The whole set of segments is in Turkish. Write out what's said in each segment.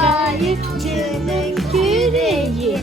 Kayıkçının küreği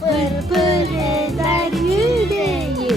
Pır pır eder yüreği.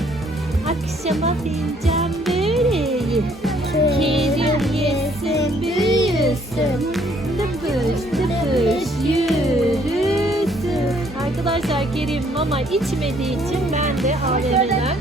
Akşama fincan böreği Kerim yesin büyüsün. Tıpış tıpış yürüsün. Arkadaşlar Kerim mama içmediği için ben de AVM'den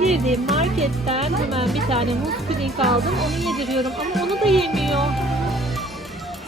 girdim marketten. Hemen bir tane muz puding aldım onu yediriyorum ama onu da yemiyor.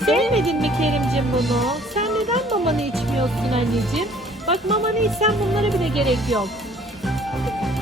Sevmedin mi Kerimcim bunu? Sen neden mamanı içmiyorsun anneciğim? Bak mamanı içsen bunlara bile gerek yok.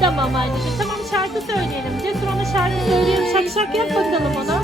Tamam anneciğim. Tamam şarkı söyleyelim. Cesur ona şarkı söyleyelim. Şak şak yap bakalım ona.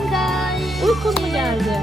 Uykun mu geldi?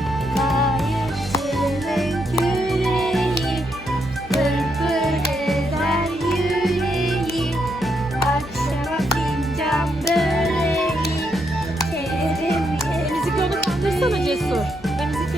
Emizikle onu kandırsana Cesur.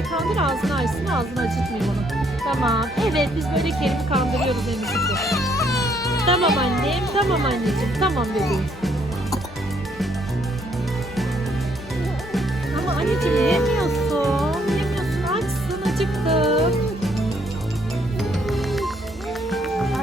Kandır ağzını açsın ağzını acıtmayayım onu. Tamam. Evet biz böyle Kerim'i kandırıyoruz Emizikle. Tamam annem, tamam anneciğim, tamam bebeğim. Ama anneciğim yemiyorsun. Yemiyorsun. Açsın, acıktın.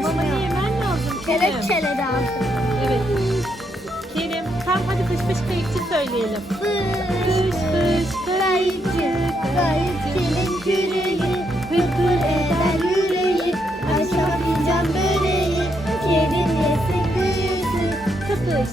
Bana yemen lazım Kerim. Kelepçeli lazım. Evet. Kerim, tam hadi fış fış kayıkçı söyleyelim. Fış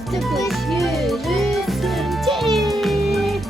tıpış yürüsün. Cee.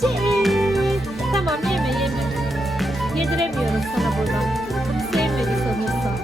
Cee. Tamam yeme yeme. Yediremiyoruz sana buradan. Bunu sevmedi sanırsam.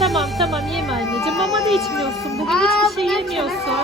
Tamam tamam yeme anneciğim. Mama da içmiyorsun. Bugün hiçbir şey yemiyorsun.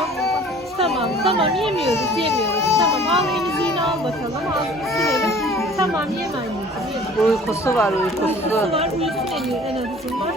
Tamam tamam yemiyoruz yemiyoruz. Tamam al emziğini al bakalım. Ağzını silelim. Tamam yeme anneciğim yeme. Uykusu var Uykusu uykusu. var uyusun en, en azından.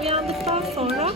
Uyandıktan sonra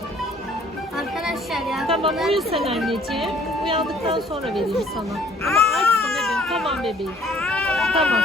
Tamam uyu sen anneciğim. Uyandıktan sonra vereyim sana. Ama açsın bebeğim. Tamam bebeğim. Tamam.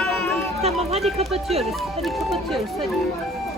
Tamam hadi kapatıyoruz. Hadi kapatıyoruz hadi.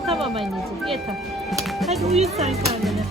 Tamam anneciğim yeter. Hadi uyu sen kendine.